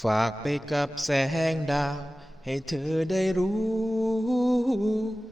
ฝากไปกับแสงดาว ให้เธอได้รู้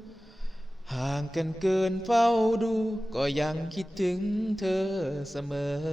ห่างกันเกินเฝ้าดู ก็ยังคิดถึงเธอเสมอ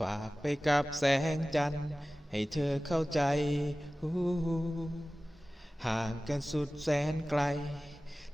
ฝากไปกับแสงจันทร์ ให้เธอเข้าใจ ห่างกันสุดแสนไกล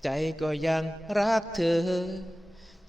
ใจก็ยังรักเธอ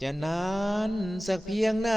จะนานสักเพียงไหน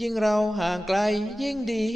ยิ่งเราห่างไกลยิ่งดี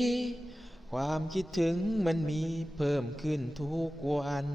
ความคิดถึงมันมีเพิ่มขึ้นทุกวัน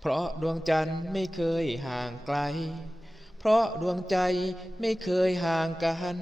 เพราะดวงจันทร์ไม่เคยห่างไกล เพราะดวงใจไม่เคยห่างกัน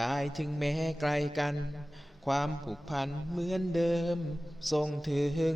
กายถึงแม้ไกลกัน ความผูกพันเหมือนเดิมทรงถึง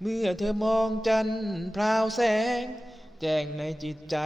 เมื่อเธอมองจันทร์พราวแสง แจ้งในจิตใจ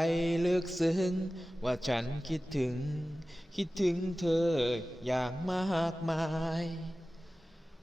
ลึกซึ้ง ว่าฉันคิดถึง คิดถึงเธออย่างมากมาย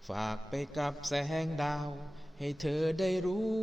ฝากไปกับแสงดาว ให้เธอได้รู้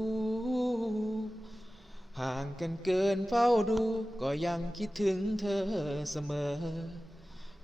ห่างกันเกินเฝ้าดู ก็ยังคิดถึงเธอเสมอ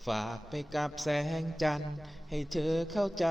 ฝากไปกับแสงจันทร์ ให้เธอเข้าใจ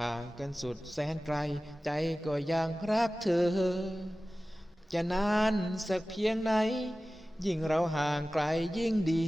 ห่างกันสุดแสนไกล ใจก็ยังรักเธอ จะนานสักเพียงไหน ยิ่งเราห่างไกลยิ่งดี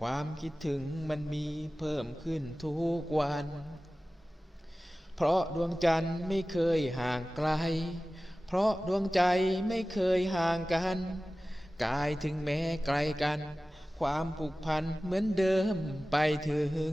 ความคิดถึงมันมีเพิ่มขึ้นทุกวัน เพราะดวงจันทร์ไม่เคยห่างไกล เพราะดวงใจไม่เคยห่างกัน กายถึงแม้ไกลกัน ความผูกพันเหมือนเดิมไปถึง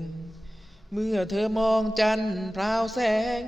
เมื่อเธอมองจันทร์พราวแสง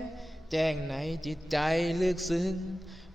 แจ้งในจิตใจลึกซึ้ง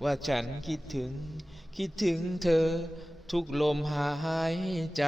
ว่าฉันคิดถึง คิดถึงเธอทุกลมหายใจ